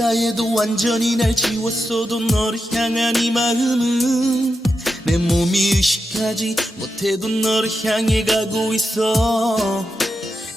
향해도 완전히 날 지웠어도 너를 향한 이 마음은 내 몸이 의식하지 못해도 너를 향해 가고 있어.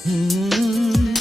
음,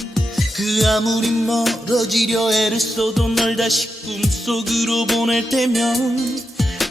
그 아무리 멀어지려 애를 써도 널 다시 꿈속으로 보낼 때면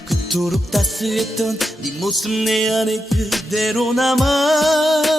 그토록 따스했던 네 모습 내 안에 그대로 남았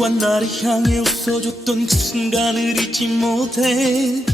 과 나를 향해 웃어줬던 그 순간을 잊지 못해.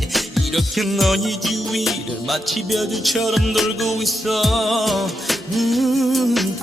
이렇게 너의 주위를 마치 벼들처럼 돌고 있어. 음.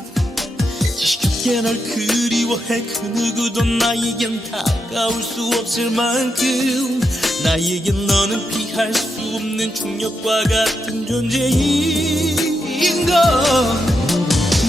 지겹게 널 그리워해. 그 누구도 나에겐 다가올 수 없을 만큼 나에겐 너는 피할 수 없는 충격과 같은 존재인 것.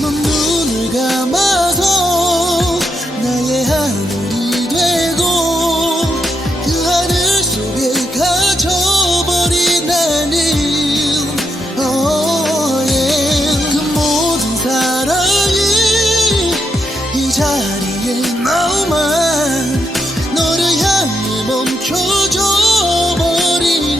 넌 눈을 감아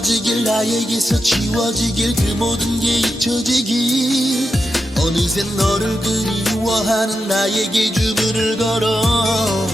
멀어지길 나에게서 지워지길 그 모든 게 잊혀지길 어느새 너를 그리워하는 나에게 주문을 걸어.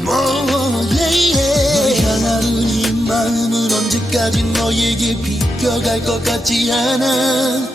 뭐 yeah, yeah. 널 향하는 이 마음은 언제까지 너에게 비껴갈 것 같지 않아.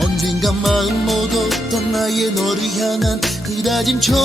언젠가 마음 먹었던 나의 너를 향한 그 다짐처럼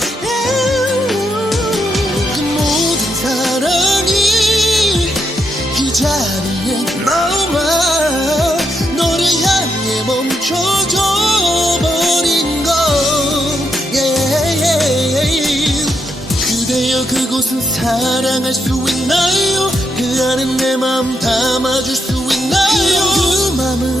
사랑할 수 있나요? 그 안에 내맘 담아줄 수 있나요? 그 맘을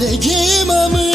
내게 맘을